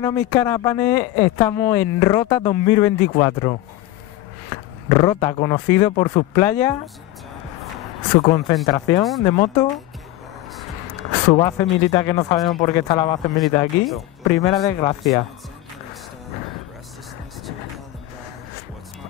Bueno, mis carapanes, estamos en Rota 2024. Rota, conocido por sus playas, su concentración de moto, su base militar, que no sabemos por qué está la base militar aquí. Primera desgracia.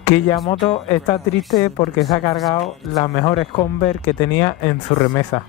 Kiyamoto está triste porque se ha cargado las mejores Converse que tenía en su remesa.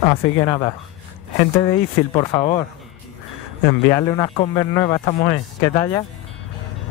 Así que nada. Gente de Isil, por favor. Enviarle unas Converse nuevas a esta mujer. ¿Qué talla?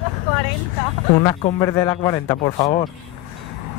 Las 40. Unas Converse de la 40, por favor.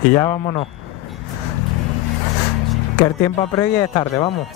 Y ya vámonos. Que el tiempo aprevia es tarde, vamos.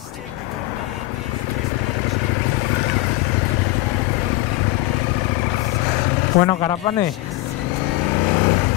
Bueno, carapanes.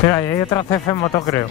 Mira, ahí hay otra CF moto, creo.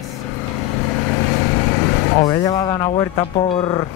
Os voy a llevar a dar una vuelta por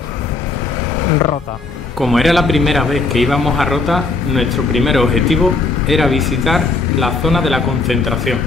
Rota. Como era la primera vez que íbamos a Rota, nuestro primer objetivo era visitar la zona de la concentración,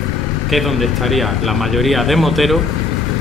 que es donde estaría la mayoría de moteros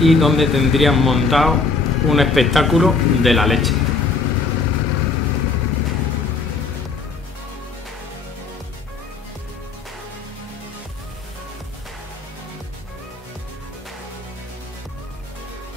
y donde tendrían montado un espectáculo de la leche.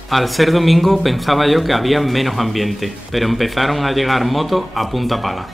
Al ser domingo pensaba yo que había menos ambiente, pero empezaron a llegar motos a punta pala.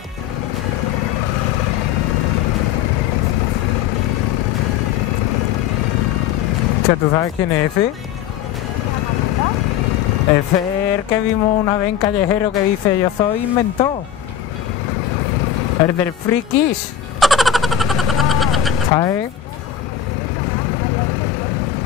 O sea, ¿tú sabes quién es ese? Ese es el que vimos una vez en Callejero que dice yo soy inventor. El del Free Kiss. ¿Sabes?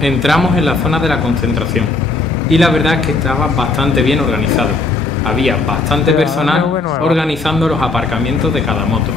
Entramos en la zona de la concentración y la verdad es que estaba bastante bien organizado. Había bastante personal organizando los aparcamientos de cada moto.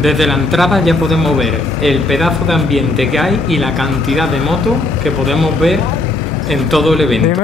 Desde la entrada ya podemos ver el pedazo de ambiente que hay y la cantidad de motos que podemos ver en todo el evento.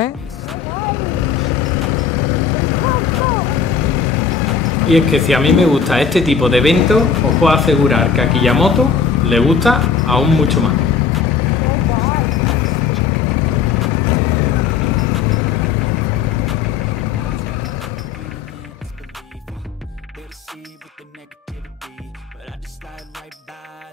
Y es que si a mí me gusta este tipo de eventos, os puedo asegurar que a Kiyamoto le gusta aún mucho más.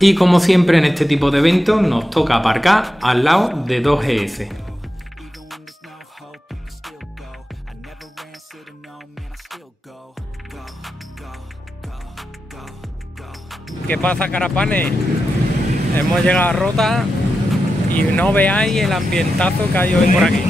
Y como siempre en este tipo de eventos nos toca aparcar al lado de dos GS. ¿Qué pasa, carapanes? Hemos llegado a Rota y no veáis el ambientazo que hay hoy por aquí.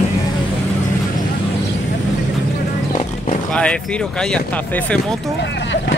Para deciros que hay hasta CF Moto,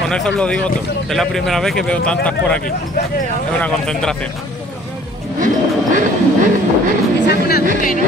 con eso os lo digo todo. Es la primera vez que veo tantas por aquí. Es una concentración. Es una duque, ¿no?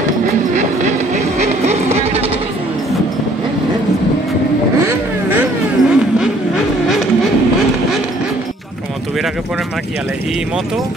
Como tuviera que ponerme aquí a elegir moto,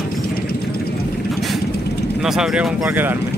no sabría con cuál quedarme.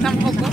Tampoco.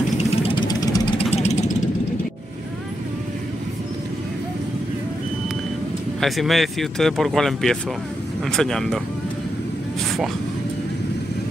A ver si me decís ustedes por cuál empiezo enseñando. Fua.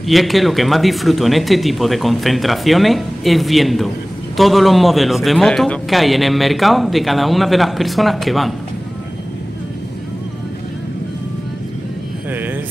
Y es que lo que más disfruto en este tipo de concentraciones es viendo todos los modelos de moto que hay en el mercado de cada una de las personas que van.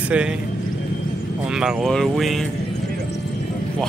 Ese, Honda Goldwing, Buah,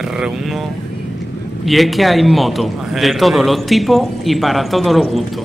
R1, Y es que hay motos de todos los tipos y para todos los gustos.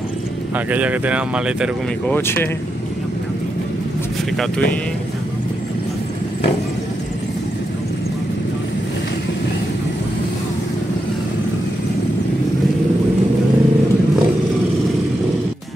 aquella que tenía más maletero que mi coche, Africa Twin.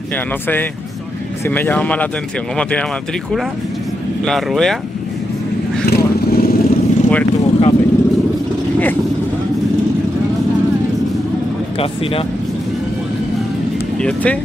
Ya no sé si me llama más la atención cómo tiene la matrícula, la rueda o el tubo escape. Casi nada. ¿Y este?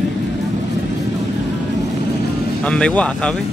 Anda igual, ¿sabes?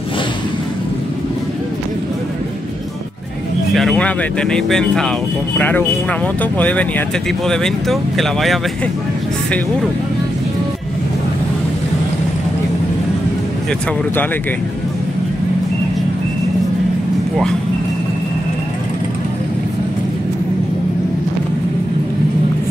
Si alguna vez tenéis pensado compraros una moto, podéis venir a este tipo de eventos que la vais a ver seguro. Y está brutal, ¿y qué? Buah.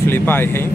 Flipáis, ¿eh?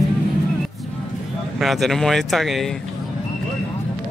Mira, tenemos esta que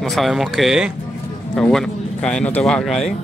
no sabemos qué es, pero bueno, caer no te vas a caer.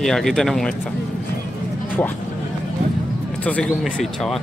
Y aquí tenemos esta. Esto sí que es un misil, chaval.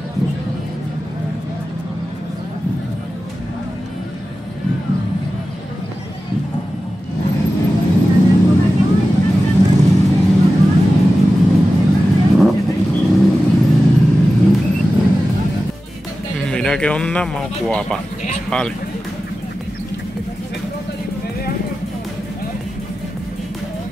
Qué onda más guapa.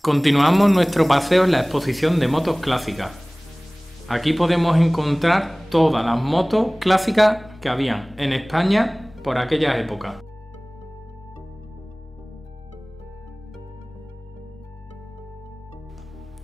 Continuamos nuestro paseo en la exposición de motos clásicas. Aquí podemos encontrar todas las motos clásicas que habían en España por aquella época.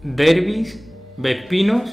Derbis, Vespinos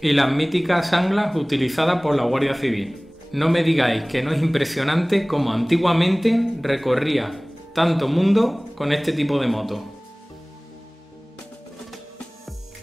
y las míticas anglas utilizadas por la Guardia Civil. No me digáis que no es impresionante como antiguamente recorría tanto mundo con este tipo de moto.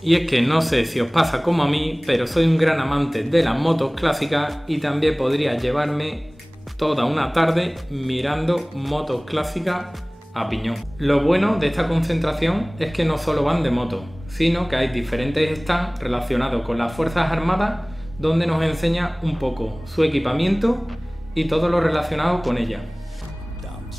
Y es que no sé si os pasa como a mí, pero soy un gran amante de las motos clásicas y también podría llevarme toda una tarde mirando motos clásicas a piñón. Lo bueno de esta concentración es que no solo van de moto, sino que hay diferentes stands relacionados con las Fuerzas Armadas donde nos enseña un poco su equipamiento y todo lo relacionado con ella.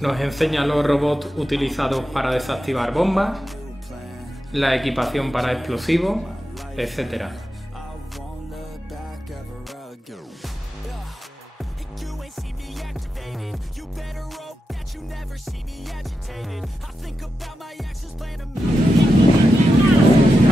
Nos enseña los robots utilizados para desactivar bombas, la equipación para explosivos, etc.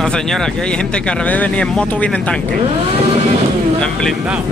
No señora, aquí hay gente que al revés ni en moto viene en tanque. Están blindados.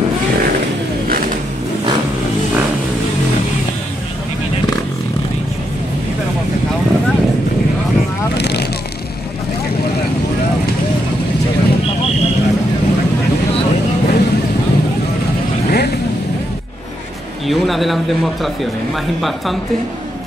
Y una de las demostraciones más impactantes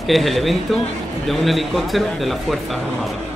que es el evento de un helicóptero de las Fuerzas Armadas.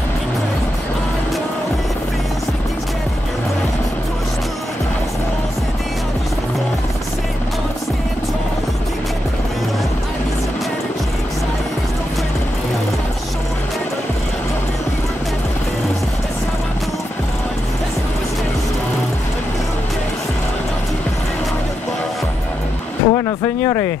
Bueno, señores,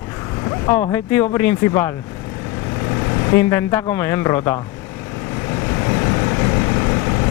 objetivo principal. Intentar comer en rota.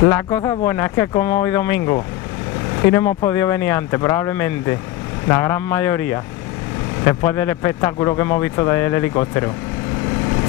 La cosa buena es que como hoy domingo y no hemos podido venir antes, probablemente, la gran mayoría, después del espectáculo que hemos visto del helicóptero,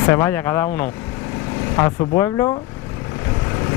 se vaya cada uno a su pueblo,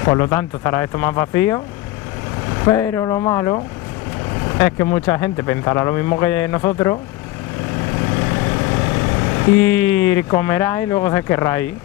por lo tanto estará esto más vacío, pero lo malo es que mucha gente pensará lo mismo que nosotros y comerá y luego se querrá ir.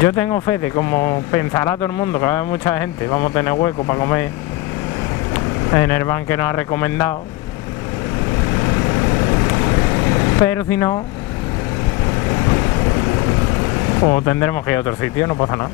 Yo tengo fe de como pensará todo el mundo, que va a mucha gente, vamos a tener hueco para comer en el ban que nos ha recomendado. Pero si no, o tendremos que ir a otro sitio, no pasa nada.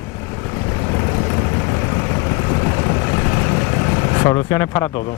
Soluciones para todo.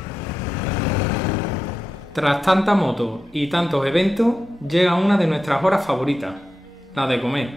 Tras tanta moto y tantos eventos, llega una de nuestras horas favoritas, la de comer.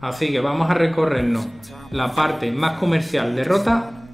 Así que vamos a recorrernos la parte más comercial de Rota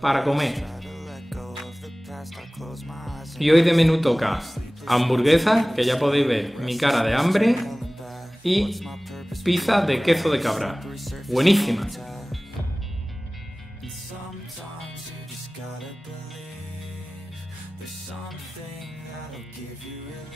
para comer. Y hoy de menú toca hamburguesas, que ya podéis ver mi cara de hambre, y pizza de queso de cabra. Buenísima.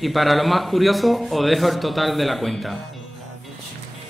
Y para lo más curioso, os dejo el total de la cuenta.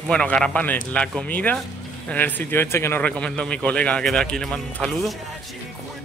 Bueno, Carapanes, la comida en el sitio este que nos recomendó mi colega, que de aquí le mando un saludo.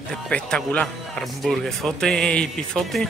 Espectacular, hamburguesote y pizote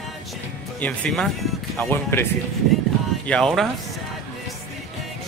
y encima a buen precio. Y ahora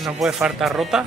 no puede faltar rota.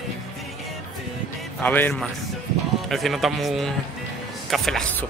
A ver más. A ver si notamos un cafelazo.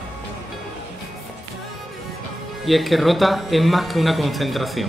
Y es que Rota es más que una concentración,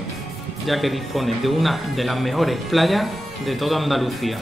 ya que dispone de una de las mejores playas de toda Andalucía.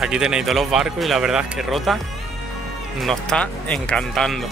Aquí tenéis todos los barcos y la verdad es que Rota nos está encantando.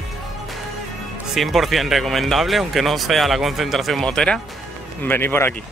100% recomendable, aunque no sea la concentración motera, venid por aquí.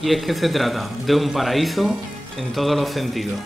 Y es que se trata de un paraíso en todos los sentidos.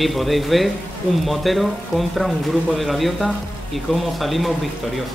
Aquí podéis ver un motero contra un grupo de gaviotas y cómo salimos victoriosos.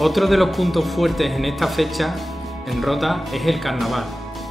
Otro de los puntos fuertes en esta fecha en Rota es el carnaval,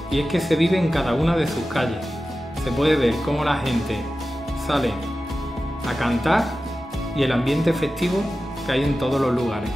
y es que se vive en cada una de sus calles. Se puede ver cómo la gente sale a cantar y el ambiente festivo que hay en todos los lugares.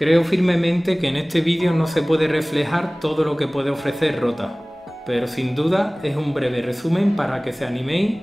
Creo firmemente que en este vídeo no se puede reflejar todo lo que puede ofrecer Rota, pero sin duda es un breve resumen para que se animéis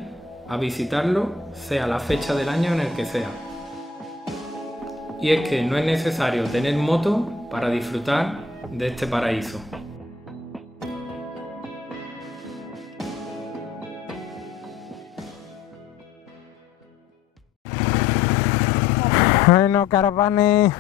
a visitarlo, sea la fecha del año en el que sea. Y es que no es necesario tener moto para disfrutar de este paraíso. Bueno, caravanes,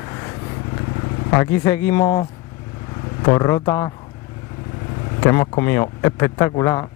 aquí seguimos por Rota, que hemos comido espectacular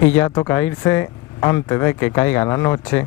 y ya toca irse antes de que caiga la noche.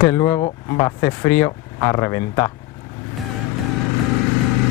Que luego va a hacer frío a reventar.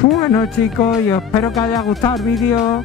Bueno chicos, yo espero que haya gustado el vídeo.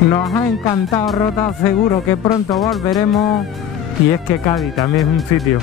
Nos ha encantado Rota, seguro que pronto volveremos. Y es que Cádiz también es un sitio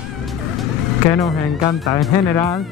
que nos encanta en general.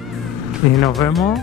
Y nos vemos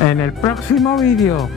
en el próximo vídeo.